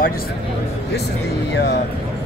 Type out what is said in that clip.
I just this is the uh,